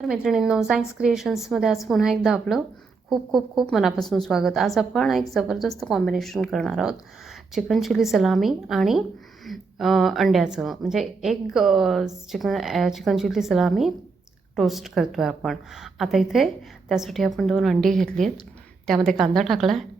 तर मैत्रिणींनो सायन्स क्रिएशन्समध्ये आज पुन्हा एकदा आपलं खूप खूप खूप मनापासून स्वागत. आज आपण एक जबरदस्त कॉम्बिनेशन करणार आहोत. चिकन चिली सलामी आणि अंड्याचं. म्हणजे एक chicken chicken chilli salami toast करतो आहे आपण. आता इथे त्यासाठी आपण दोन अंडी घेतली आहेत. त्यामध्ये कांदा टाकला आहे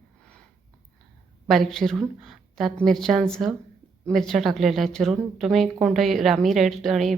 बारीक चिरून. त्यात मिरच्यांचं मिरच्या टाकलेल्या आहेत चिरून तुम्ही कोणत्याही रामी रेड आणि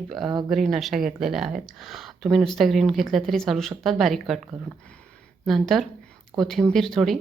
ग्रीन अशा घेतलेल्या आहेत. तुम्ही नुसतं ग्रीन घेतल्या तरी चालू शकतात बारीक कट करून. नंतर कोथिंबीर थोडी.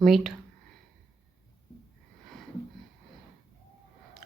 मीठ.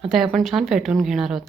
आता हे आपण छान फेटून घेणार आहोत.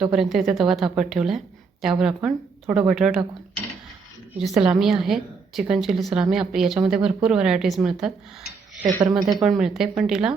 तोपर्यंत इथे तवा तापत ठेवला आहे त्यावर आपण थोडं बटर टाकून जी सलामी आहे चिकन चिली सलामी आप याच्यामध्ये भरपूर व्हरायटीज मिळतात. पेपरमध्ये पण मिळते पण तिला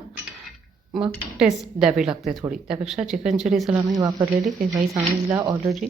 मग टेस्ट द्यावी लागते थोडी. त्यापेक्षा चिकन चिली सलामी वापरलेली केव्हाही चांगलीला ऑलरेडी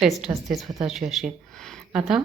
टेस्ट असते स्वतःची अशी. आता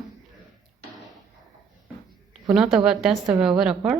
पुन्हा तवा त्याच तव्यावर आपण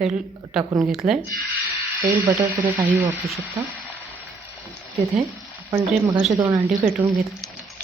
तेल टाकून घेतलं आहे तेल बटर तुम्ही काही वापरू शकता. तिथे आपण जे मगाशी दोन अंडी फेटून घेत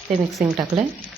ते मिक्सिंग टाकलं आहे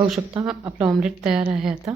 पाहू शकता आपलं ऑमलेट तयार आहे आता.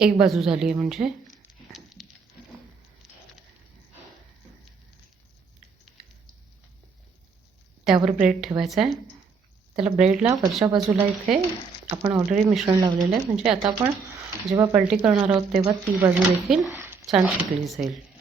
एक बाजू झाली आहे म्हणजे. त्यावर ब्रेड ठेवायचा आहे. त्याला ब्रेडला वरच्या बाजूला इथे आपण ऑलरेडी मिश्रण लावलेलं आहे. म्हणजे आता आपण जेव्हा पलटी करणार आहोत तेव्हा ती बाजू देखील छान शिकली जाईल.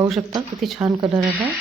पाहू शकता किती छान कलर आला आहे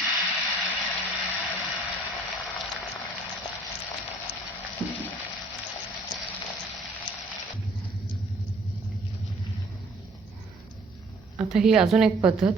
आता ही अजून एक पद्धत.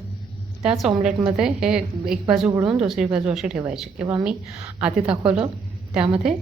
त्याच ऑमलेटमध्ये हे एक बाजू उघडून दुसरी बाजू अशी ठेवायची. किंवा मी आधी दाखवलं त्यामध्ये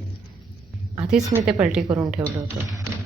आधीच मी ते पलटी करून ठेवलं होतं.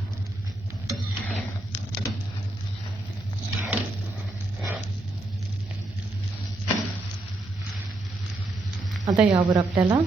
आता यावर आपल्याला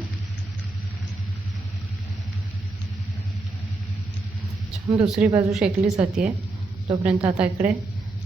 छान दुसरी बाजू शेकली जाते. तोपर्यंत आता इकडे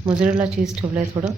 मोजरेला चीज ठेवलं आहे थोडं.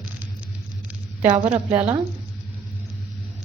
त्यावर आपल्याला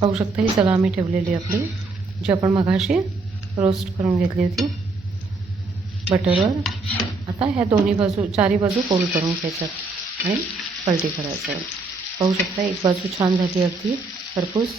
पाहू शकता ही सलामी ठेवलेली आपली जी आपण मघाशी रोस्ट करून घेतली होती. बटरवर आता ह्या दोन्ही बाजू चारी बाजू फोल्ड करून घ्यायच्यात आणि पलटी करायचं. पाहू शकता एक बाजू छान झाली अगदी खरपूस.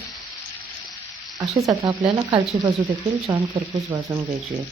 अशीच आता आपल्याला खालची बाजू देखील छान खरपूस भाजून घ्यायची आहे.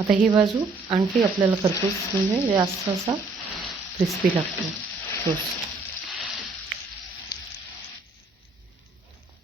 आता ही बाजू आणखी आपल्याला खरपूस म्हणजे जास्त असा क्रिस्पी लागतो. टोस्ट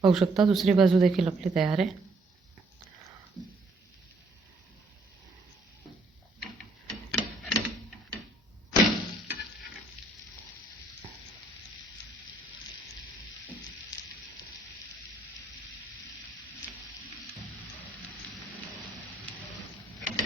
पाहू शकता दुसरी बाजू देखील आपली तयार आहे.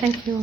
Thank you.